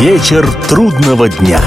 Вечер трудного дня.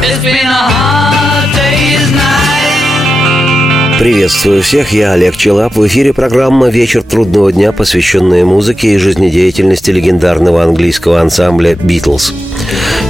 Приветствую всех, я Олег Челап. В эфире программа «Вечер трудного дня», посвященная музыке и жизнедеятельности легендарного английского ансамбля «Битлз».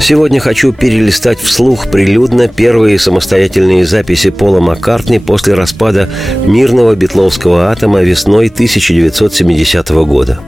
Сегодня хочу перелистать вслух прилюдно первые самостоятельные записи Пола Маккартни после распада мирного битловского атома весной 1970 года.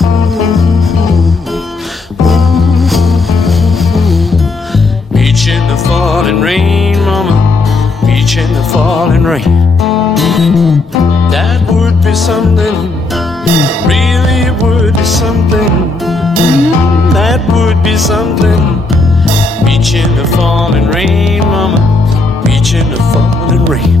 falling rain, mama. Beach in the falling rain.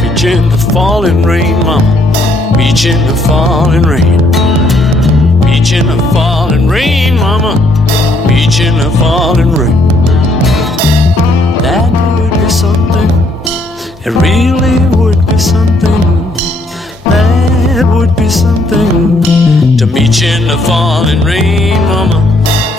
Beach in the falling rain, mama. Beach in the falling rain. Beach in the falling rain, mama. Beach in the falling rain. Beach in the falling rain, mama.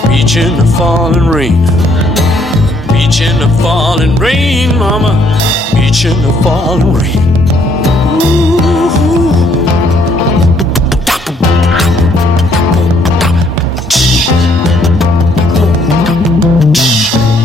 Beach in the falling rain. Beach in the falling rain, mama. Beach in the falling rain.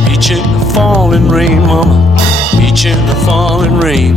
Beach in the falling rain, mama. Beach in the falling rain.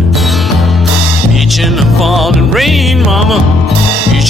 Beach in the falling rain, mama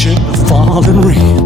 should fallen rain.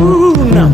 Ooh, now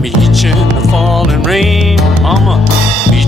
the falling rain, mama. The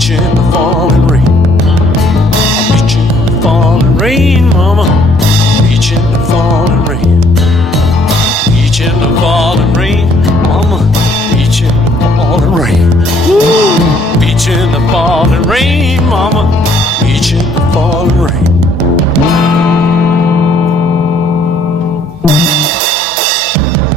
rain. The rain, mama.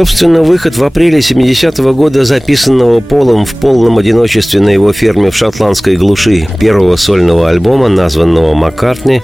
Собственно, выход в апреле 70-го года записанного Полом в полном одиночестве на его ферме в шотландской глуши первого сольного альбома, названного «Маккартни»,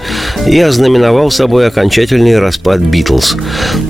и ознаменовал собой окончательный распад «Битлз».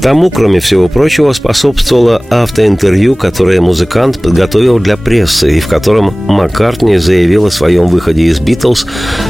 Тому, кроме всего прочего, способствовало автоинтервью, которое музыкант подготовил для прессы, и в котором Маккартни заявил о своем выходе из «Битлз»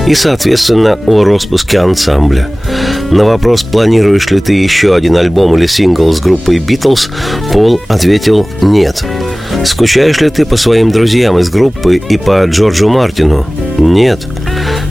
и, соответственно, о распуске ансамбля. На вопрос, планируешь ли ты еще один альбом или сингл с группой «Битлз», Пол ответил «нет». «Скучаешь ли ты по своим друзьям из группы и по Джорджу Мартину?» «Нет».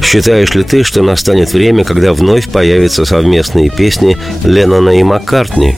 «Считаешь ли ты, что настанет время, когда вновь появятся совместные песни Леннона и Маккартни?»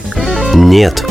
«Нет».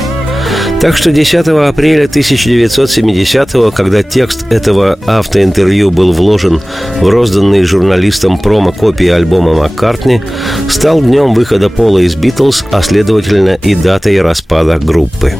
Так что 10 апреля 1970-го, когда текст этого автоинтервью был вложен в розданные журналистам промо-копии альбома Маккартни, стал днем выхода Пола из «Битлз», а следовательно и датой распада группы.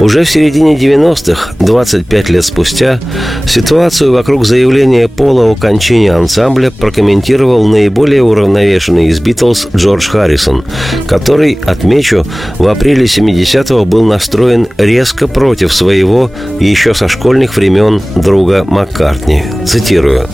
Уже в середине 90-х, 25 лет спустя, ситуацию вокруг заявления Пола о кончине ансамбля прокомментировал наиболее уравновешенный из «Битлз» Джордж Харрисон, который, отмечу, в апреле 70-го был настроен резко против своего еще со школьных времен друга Маккартни. Цитирую.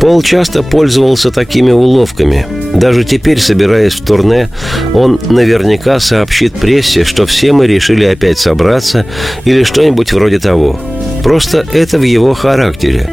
Пол часто пользовался такими уловками. Даже теперь, собираясь в турне, он наверняка сообщит прессе, что все мы решили опять собраться или что-нибудь вроде того. Просто это в его характере.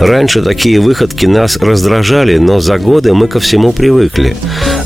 Раньше такие выходки нас раздражали, но за годы мы ко всему привыкли.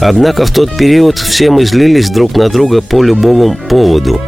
Однако в тот период все мы злились друг на друга по любому поводу.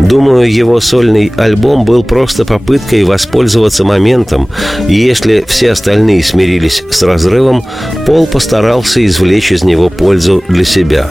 Думаю, его сольный альбом был просто попыткой воспользоваться моментом, и если все остальные смирились с разрывом, Пол постарался извлечь из него пользу для себя.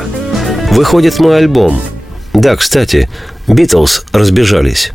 Выходит мой альбом. Да, кстати, Битлз разбежались.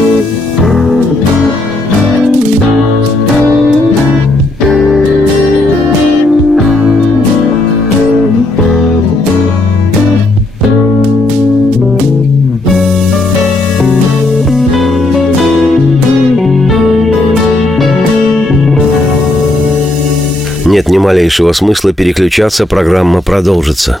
Малейшего смысла переключаться, программа продолжится.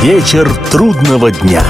Вечер трудного дня.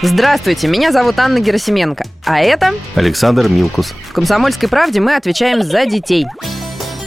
Здравствуйте, меня зовут Анна Герасименко. А это Александр Милкус. в «Комсомольской правде» мы отвечаем за детей.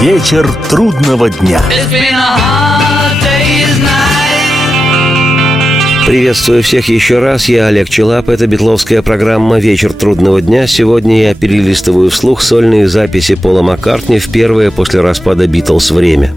Вечер трудного дня. Приветствую всех еще раз. Я Олег Челап. Это битловская программа «Вечер трудного дня». Сегодня я перелистываю вслух сольные записи Пола Маккартни в первое после распада «Битлз» время.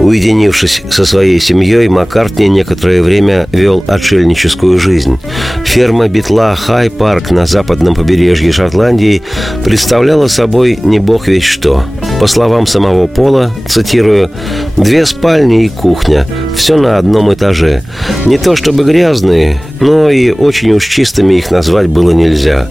Уединившись со своей семьей, Маккартни некоторое время вел отшельническую жизнь. Ферма Битла Хай Парк на западном побережье Шотландии представляла собой не бог весь что. По словам самого Пола, цитирую, «две спальни и кухня, все на одном этаже. Не то чтобы грязные, но и очень уж чистыми их назвать было нельзя.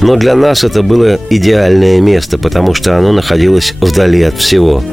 Но для нас это было идеальное место, потому что оно находилось вдали от всего.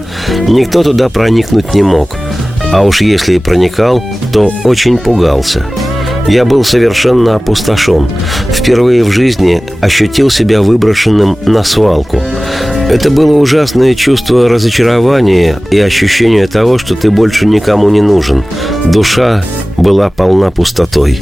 Никто туда проникнуть не мог. А уж если и проникал, то очень пугался. Я был совершенно опустошен. Впервые в жизни ощутил себя выброшенным на свалку. Это было ужасное чувство разочарования и ощущение того, что ты больше никому не нужен. Душа была полна пустотой.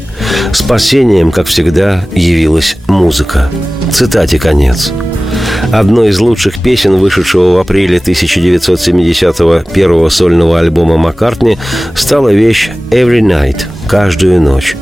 Спасением, как всегда, явилась музыка. Цитате конец. Одной из лучших песен, вышедшего в апреле 1970-го первого сольного альбома Маккартни, стала вещь «Every Night» – «Каждую ночь».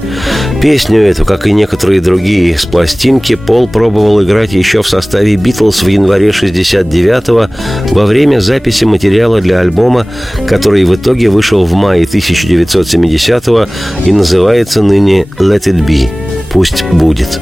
Песню эту, как и некоторые другие с пластинки, Пол пробовал играть еще в составе «Битлз» в январе 69-го во время записи материала для альбома, который в итоге вышел в мае 1970-го и называется ныне «Let it be» – «Пусть будет».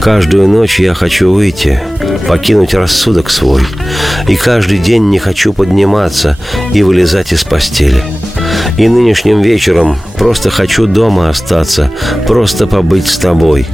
Каждую ночь я хочу выйти, покинуть рассудок свой. И каждый день не хочу подниматься и вылезать из постели – и нынешним вечером просто хочу дома остаться, просто побыть с тобой.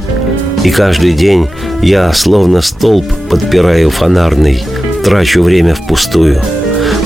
И каждый день я, словно столб, подпираю фонарный, трачу время впустую.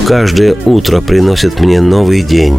Каждое утро приносит мне новый день,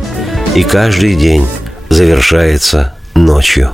и каждый день завершается ночью.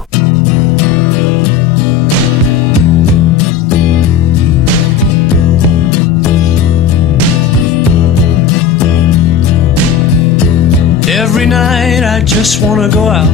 I just wanna go out,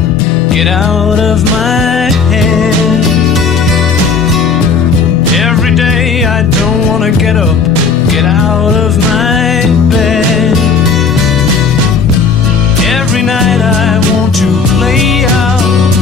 get out of my head. Every day I don't wanna get up, get out of my bed. Every night I want to lay out,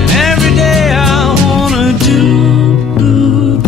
and every day I wanna do.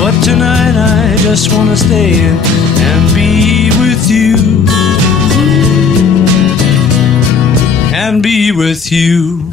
But tonight I just wanna stay in and be and be with you.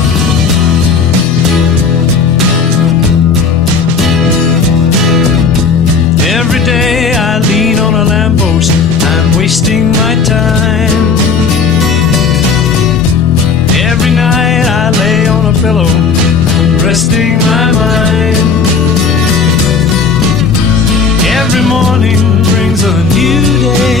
every morning brings a new day.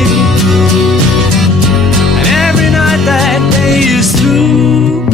And every night that day is through.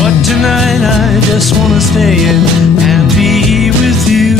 But tonight I just wanna stay in and be with you.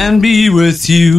And be with you.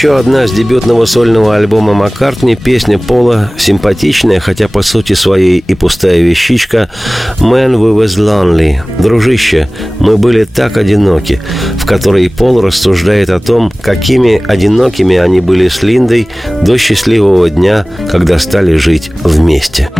Еще одна с дебютного сольного альбома Маккартни, песня Пола, симпатичная, хотя по сути своей и пустая вещичка. «Man, we was lonely» – «Дружище, мы были так одиноки», в которой Пол рассуждает о том, какими одинокими они были с Линдой до счастливого дня, когда стали жить вместе.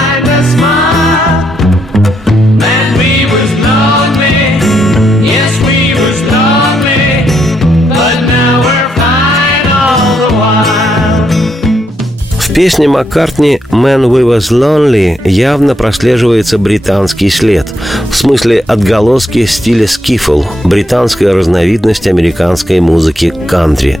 В песне Маккартни «Man We Was Lonely» явно прослеживается британский след, в смысле отголоски стиля скифл, британская разновидность американской музыки кантри.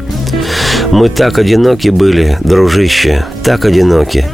Мы так одиноки были, дружище, так одиноки.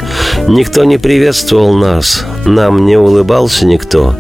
Никто не приветствовал нас, нам не улыбался никто.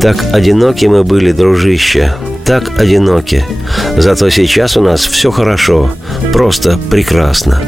Так одиноки мы были, дружище, так одиноки. Зато сейчас у нас все хорошо, просто прекрасно.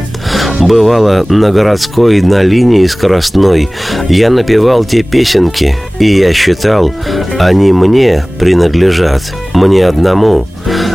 Бывало на городской, на линии скоростной я напевал те песенки, и я считал, они мне принадлежат, мне одному.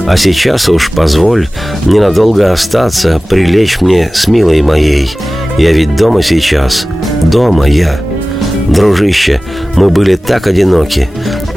А сейчас уж позволь ненадолго остаться, прилечь мне с милой моей. Я ведь дома сейчас, дома я. Дружище, мы были так одиноки,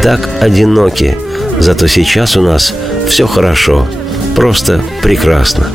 так одиноки, Зато сейчас у нас все хорошо, просто прекрасно.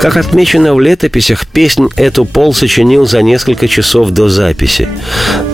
Как отмечено в летописях, песнь эту Пол сочинил за несколько часов до записи.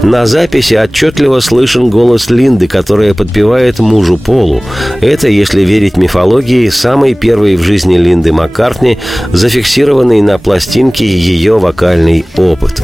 На записи отчетливо слышен голос Линды, которая подпевает мужу Полу. Это, если верить мифологии, самый первый в жизни Линды Маккартни, зафиксированный на пластинке ее вокальный опыт.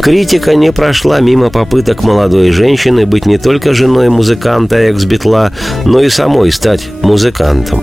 Критика не прошла мимо попыток молодой женщины быть не только женой музыканта экс-битла, но и самой стать музыкантом.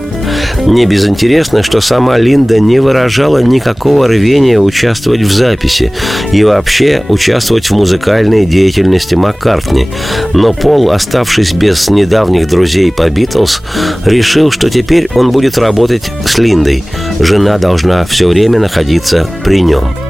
Не безинтересно, что сама Линда не выражала никакого рвения участвовать в записи и вообще участвовать в музыкальной деятельности Маккартни. Но Пол, оставшись без недавних друзей по Битлз, решил, что теперь он будет работать с Линдой. Жена должна все время находиться при нем.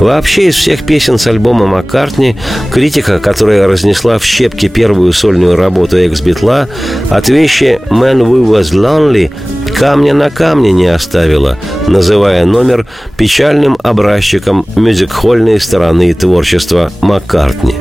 Вообще из всех песен с альбома Маккартни критика, которая разнесла в щепки первую сольную работу экс-битла, от вещи «Man We Was Lonely» камня на камне не оставила, называя номер печальным образчиком мюзик-хольной стороны творчества Маккартни.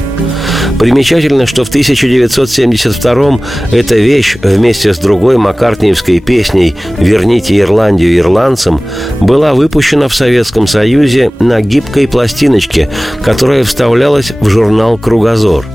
Примечательно, что в 1972 эта вещь вместе с другой маккартниевской песней «Верните Ирландию ирландцам» была выпущена в Советском Союзе на гибкой пластиночке, которая вставлялась в журнал «Кругозор».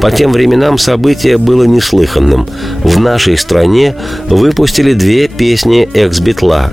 По тем временам событие было неслыханным. В нашей стране выпустили две песни экс-битла.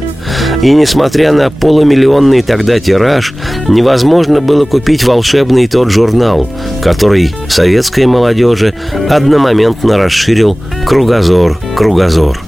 И несмотря на полумиллионный тогда тираж, невозможно было купить волшебный тот журнал, который советской молодежи одномоментно расширил «Кругозор, кругозор».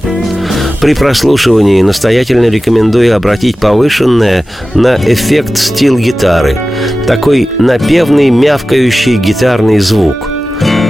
При прослушивании настоятельно рекомендую обратить повышенное на эффект стил-гитары. Такой напевный, мявкающий гитарный звук –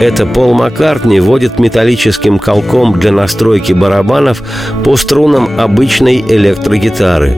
это Пол Маккартни водит металлическим колком для настройки барабанов по струнам обычной электрогитары.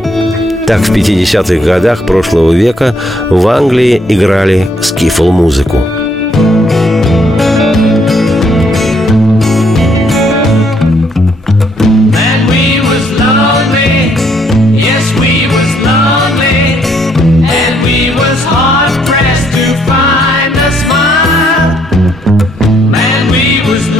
Так в 50-х годах прошлого века в Англии играли скифл-музыку.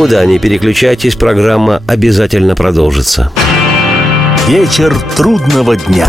Никуда не переключайтесь, программа обязательно продолжится. Вечер трудного дня.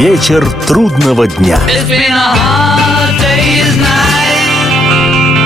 Вечер трудного дня.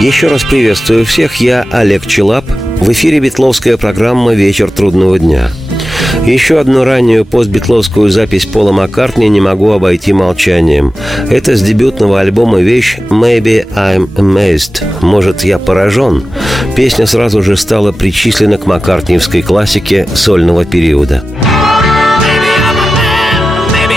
Еще раз приветствую всех, я Олег Челап. В эфире Бетловская программа «Вечер трудного дня». Еще одну раннюю постбитловскую запись Пола Маккартни не могу обойти молчанием. Это с дебютного альбома вещь «Maybe I'm Amazed» «Может, я поражен». Песня сразу же стала причислена к маккартниевской классике сольного периода.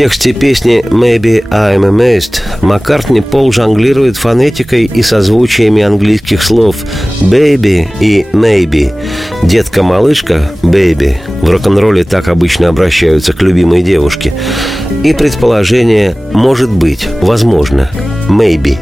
Тексте песни «Maybe I'm Amazed» Маккартни Пол жонглирует фонетикой и созвучиями английских слов «baby» и «maybe». Детка-малышка «baby» в рок-н-ролле так обычно обращаются к любимой девушке. И предположение «может быть», «возможно», «maybe».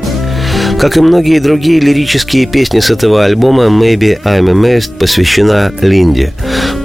Как и многие другие лирические песни с этого альбома, «Maybe I'm Amazed» посвящена Линде.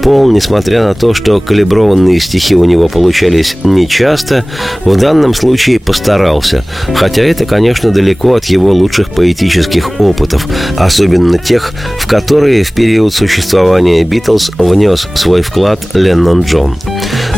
Пол, несмотря на то, что калиброванные стихи у него получались нечасто, в данном случае постарался. Хотя это, конечно, далеко от его лучших поэтических опытов, особенно тех, в которые в период существования «Битлз» внес свой вклад Леннон Джон.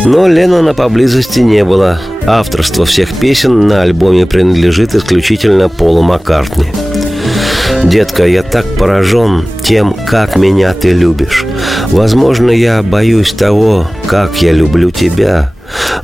Но Леннона поблизости не было. Авторство всех песен на альбоме принадлежит исключительно Полу Маккартни. Детка, я так поражен тем, как меня ты любишь. Возможно, я боюсь того, как я люблю тебя.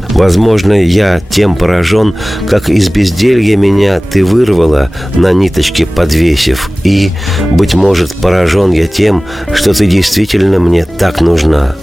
Возможно, я тем поражен, как из безделья меня ты вырвала, на ниточке подвесив. И, быть может, поражен я тем, что ты действительно мне так нужна.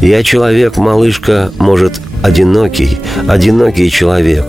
Я человек, малышка, может, одинокий, одинокий человек.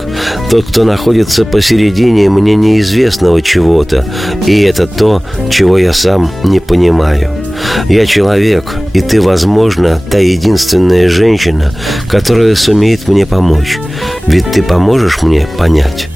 Тот, кто находится посередине мне неизвестного чего-то, и это то, чего я сам не понимаю. Я человек, и ты, возможно, та единственная женщина, которая сумеет мне помочь. Ведь ты поможешь мне понять.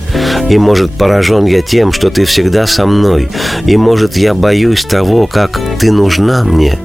И, может, поражен я тем, что ты всегда со мной. И, может, я боюсь того, как ты нужна мне.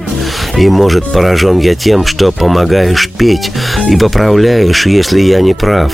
И, может, поражен я тем, что помогаешь петь и поправляешь, если я не прав.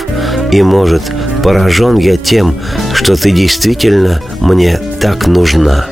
И, может, поражен я тем, что ты действительно мне так нужна.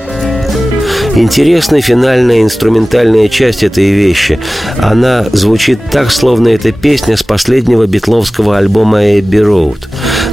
Интересная финальная инструментальная часть этой вещи. Она звучит так, словно это песня с последнего битловского альбома «Эбби Роуд».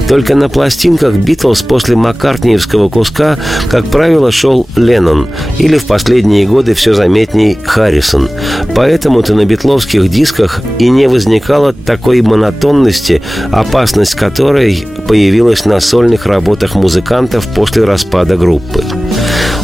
Только на пластинках «Битлз» после маккартниевского куска, как правило, шел Леннон, или в последние годы все заметней Харрисон. Поэтому-то на битловских дисках и не возникало такой монотонности, опасность которой появилась на сольных работах музыкантов после распада группы.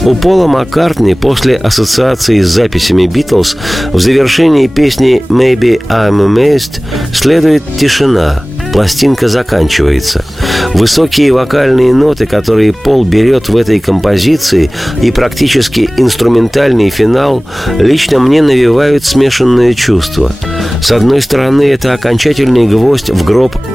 У Пола Маккартни после ассоциации с записями «Битлз» в завершении песни «Maybe I'm Amazed» следует тишина. Пластинка заканчивается. Высокие вокальные ноты, которые Пол берет в этой композиции, и практически инструментальный финал лично мне навевают смешанное чувство. С одной стороны, это окончательный гвоздь в гроб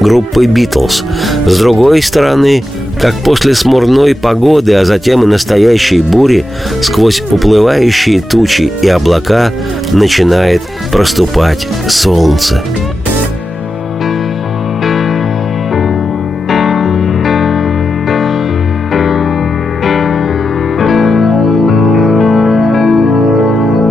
группы «Битлз». С другой стороны, как после смурной погоды, а затем и настоящей бури, сквозь уплывающие тучи и облака начинает проступать солнце.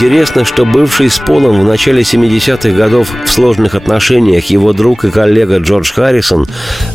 Не безинтересно, что бывший с Полом в начале 70-х годов в сложных отношениях его друг и коллега Джордж Харрисон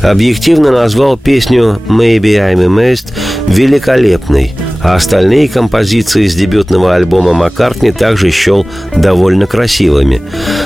объективно назвал песню «Maybe I'm Amazed» великолепной, а остальные композиции с дебютного альбома Маккартни также счел довольно красивыми.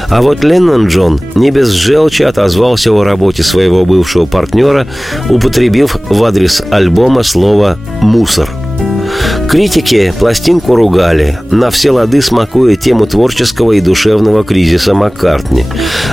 А вот Леннон Джон не без желчи отозвался о работе своего бывшего партнера, употребив в адрес альбома слово «мусор». Критики пластинку ругали, на все лады смакуя тему творческого и душевного кризиса Маккартни.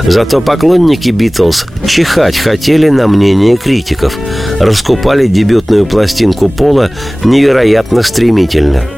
Зато поклонники «Битлз» чихать хотели на мнение критиков. Раскупали дебютную пластинку Пола невероятно стремительно –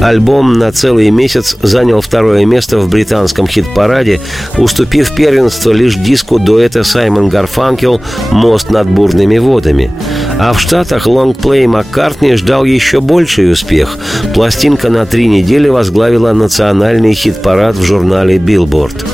Альбом на целый месяц занял второе место в британском хит-параде, уступив первенство лишь диску дуэта Саймон Гарфанкел «Мост над бурными водами». А в Штатах лонгплей Маккартни ждал еще больший успех. Пластинка на три недели возглавила национальный хит-парад в журнале «Billboard».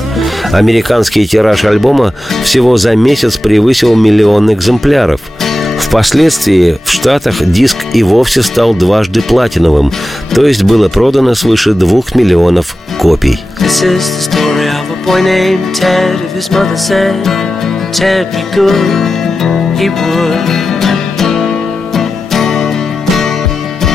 Американский тираж альбома всего за месяц превысил миллион экземпляров – Впоследствии в Штатах диск и вовсе стал дважды платиновым, то есть было продано свыше двух миллионов копий.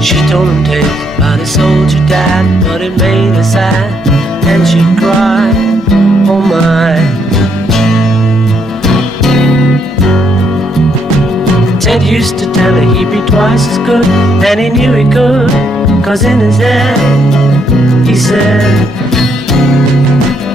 She told him tales about his soldier dad, but it made her sad, and she cried, Oh my. Used to tell her he'd be twice as good, and he knew he could, cause in his head he said,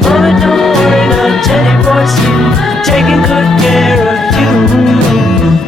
Mama, don't worry, no Teddy boy's here, taking good care of you.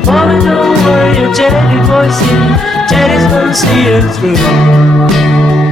Mama, don't worry, your Teddy boy's here, Teddy's gonna see you through.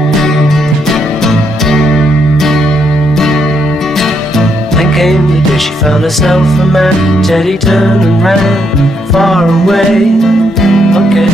Came the day she found herself a man. Teddy turned and ran far away. Okay.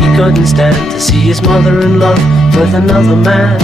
He couldn't stand to see his mother in love with another man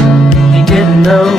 he didn't know.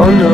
Oh no.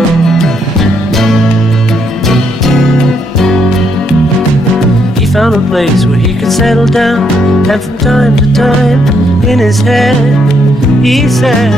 He found a place where he could settle down, and from time to time, in his head, he said,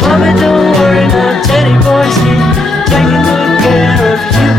Mommy, don't worry, no Teddy boy's here, taking good care of you.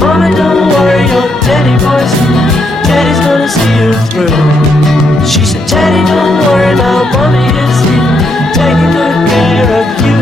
Mommy, don't worry, no Teddy boy's here, Teddy's gonna see you through. She said, Teddy, don't worry, now Mommy is here, taking good care of you.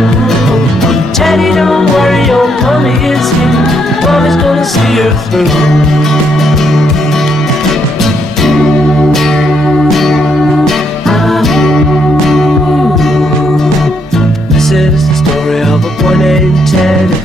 Teddy, don't worry, your mommy is here, Mommy's gonna see you through.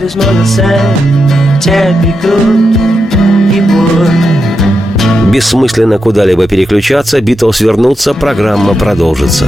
His mother said Ted be good, he would. Бессмысленно куда-либо переключаться, Битлз вернутся, программа продолжится.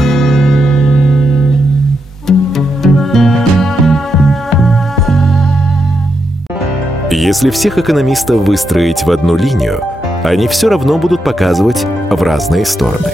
Если всех экономистов выстроить в одну линию, они все равно будут показывать в разные стороны.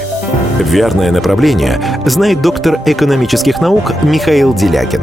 Верное направление знает доктор экономических наук Михаил Делякин.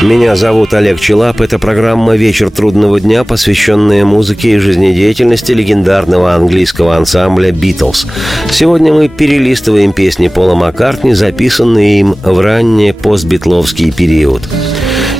Меня зовут Олег Челап. Это программа «Вечер трудного дня», посвященная музыке и жизнедеятельности легендарного английского ансамбля «Битлз». Сегодня мы перелистываем песни Пола Маккартни, записанные им в ранний постбитловский период.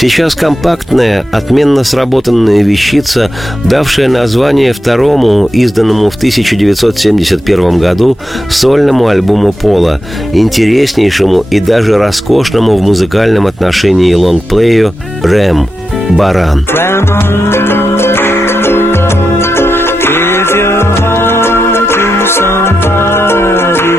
Сейчас компактная, отменно сработанная вещица, давшая название второму, изданному в 1971 году, сольному альбому Пола, интереснейшему и даже роскошному в музыкальном отношении лонгплею «Рэм» – «Баран». If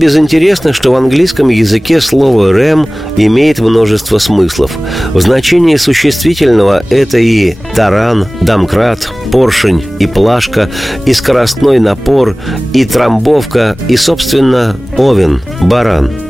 безинтересно, что в английском языке слово «рэм» имеет множество смыслов. В значении существительного это и таран, домкрат, поршень и плашка, и скоростной напор, и трамбовка, и, собственно, овен, баран –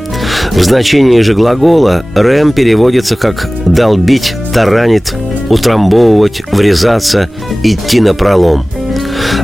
в значении же глагола «рэм» переводится как «долбить», «таранит», «утрамбовывать», «врезаться», «идти на пролом».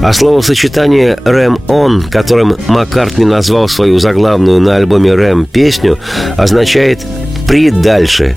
А словосочетание «рэм он», которым Маккартни назвал свою заглавную на альбоме «Рэм» песню, означает «при дальше»,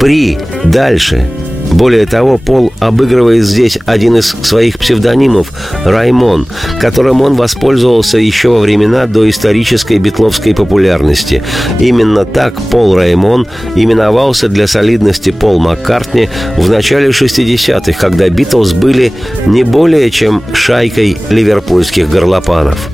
«при дальше», более того, Пол обыгрывает здесь один из своих псевдонимов – Раймон, которым он воспользовался еще во времена до исторической битловской популярности. Именно так Пол Раймон именовался для солидности Пол Маккартни в начале 60-х, когда Битлз были не более чем шайкой ливерпульских горлопанов –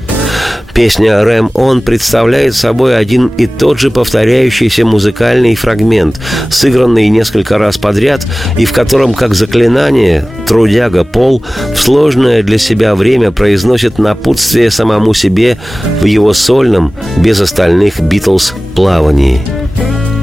Песня «Рэм Он» представляет собой один и тот же повторяющийся музыкальный фрагмент, сыгранный несколько раз подряд и в котором, как заклинание, трудяга Пол в сложное для себя время произносит напутствие самому себе в его сольном, без остальных «Битлз» плавании.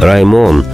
Раймон,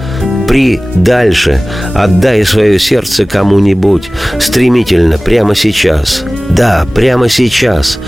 при дальше, отдай свое сердце кому-нибудь, стремительно, прямо сейчас. Да, прямо сейчас.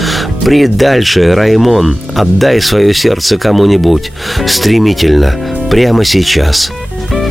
При дальше, Раймон, отдай свое сердце кому-нибудь, стремительно, прямо сейчас.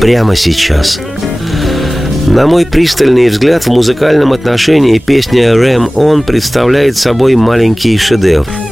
Прямо сейчас. На мой пристальный взгляд, в музыкальном отношении песня «Рэм Он» представляет собой маленький шедевр –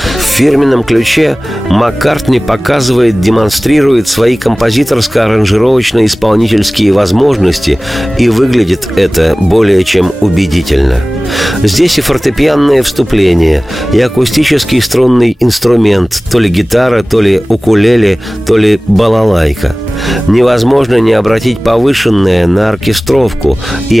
фирменном ключе Маккартни показывает, демонстрирует свои композиторско-аранжировочно-исполнительские возможности, и выглядит это более чем убедительно. Здесь и фортепианное вступление, и акустический струнный инструмент, то ли гитара, то ли укулеле, то ли балалайка – невозможно не обратить повышенное на оркестровку и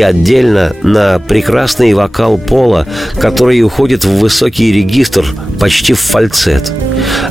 отдельно на прекрасный вокал Пола, который уходит в высокий регистр, почти в фальцет.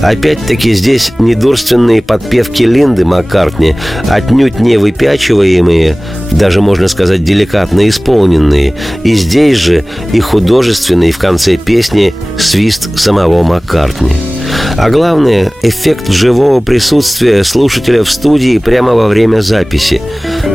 Опять-таки здесь недурственные подпевки Линды Маккартни, отнюдь не выпячиваемые, даже можно сказать деликатно исполненные, и здесь же и художественный в конце песни свист самого Маккартни. А главное – эффект живого присутствия слушателя в студии прямо во время записи.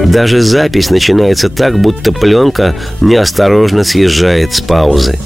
Даже запись начинается так, будто пленка неосторожно съезжает с паузы.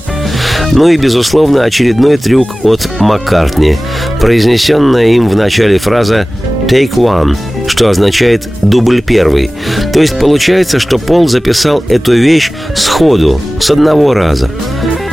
Ну и, безусловно, очередной трюк от Маккартни, произнесенная им в начале фраза «Take one», что означает «дубль первый». То есть получается, что Пол записал эту вещь сходу, с одного раза.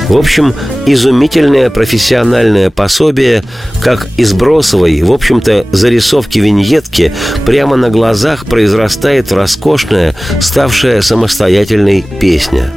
В общем, изумительное профессиональное пособие, как из Бросовой, в общем-то, зарисовки виньетки, прямо на глазах произрастает роскошная, ставшая самостоятельной песня.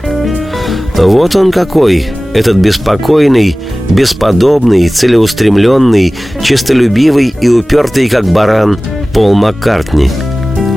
Вот он какой, этот беспокойный, бесподобный, целеустремленный, честолюбивый и упертый, как баран, Пол Маккартни.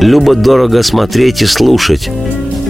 Любо-дорого смотреть и слушать,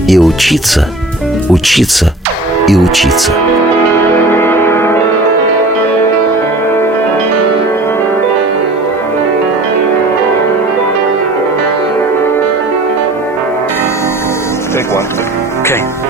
и учиться, учиться и учиться. big one. Okay.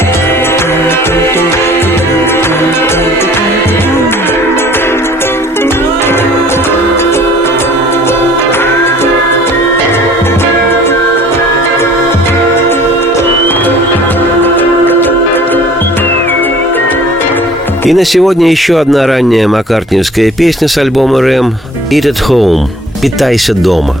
И на сегодня еще одна ранняя маккартниевская песня с альбома «Рэм» «Eat at Home» – «Питайся дома».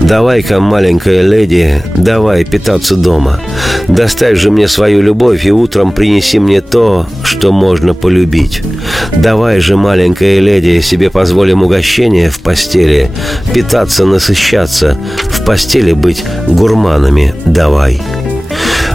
Давай-ка, маленькая леди, давай питаться дома. Доставь же мне свою любовь и утром принеси мне то, что можно полюбить. Давай же, маленькая леди, себе позволим угощение в постели, питаться, насыщаться, в постели быть гурманами давай.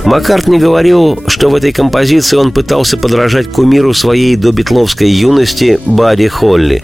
Маккартни говорил, что в этой композиции он пытался подражать кумиру своей добитловской юности Бадди Холли.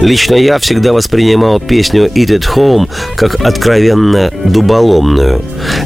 Лично я всегда воспринимал песню «Eat at Home» как откровенно дуболомную.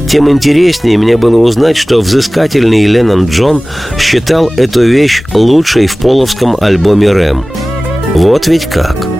Тем интереснее мне было узнать, что взыскательный Леннон Джон считал эту вещь лучшей в половском альбоме «Рэм». Вот ведь как –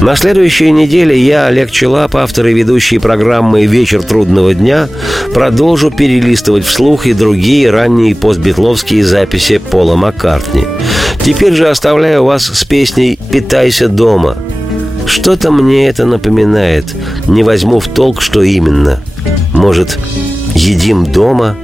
на следующей неделе я, Олег Челап, автор и ведущий программы «Вечер трудного дня», продолжу перелистывать вслух и другие ранние постбитловские записи Пола Маккартни. Теперь же оставляю вас с песней «Питайся дома». Что-то мне это напоминает. Не возьму в толк, что именно. Может, едим дома?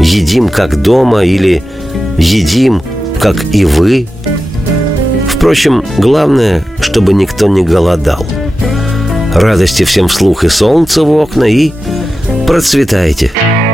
Едим как дома или едим, как и вы – Впрочем, главное, чтобы никто не голодал. Радости всем вслух и солнце в окна, и процветайте. Вечер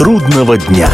трудного дня.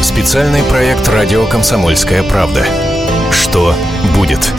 Специальный проект «Радио Комсомольская правда». Что будет?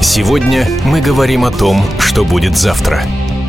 Сегодня мы говорим о том, что будет завтра.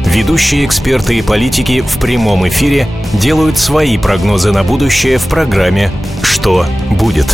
Ведущие эксперты и политики в прямом эфире делают свои прогнозы на будущее в программе «Что будет?».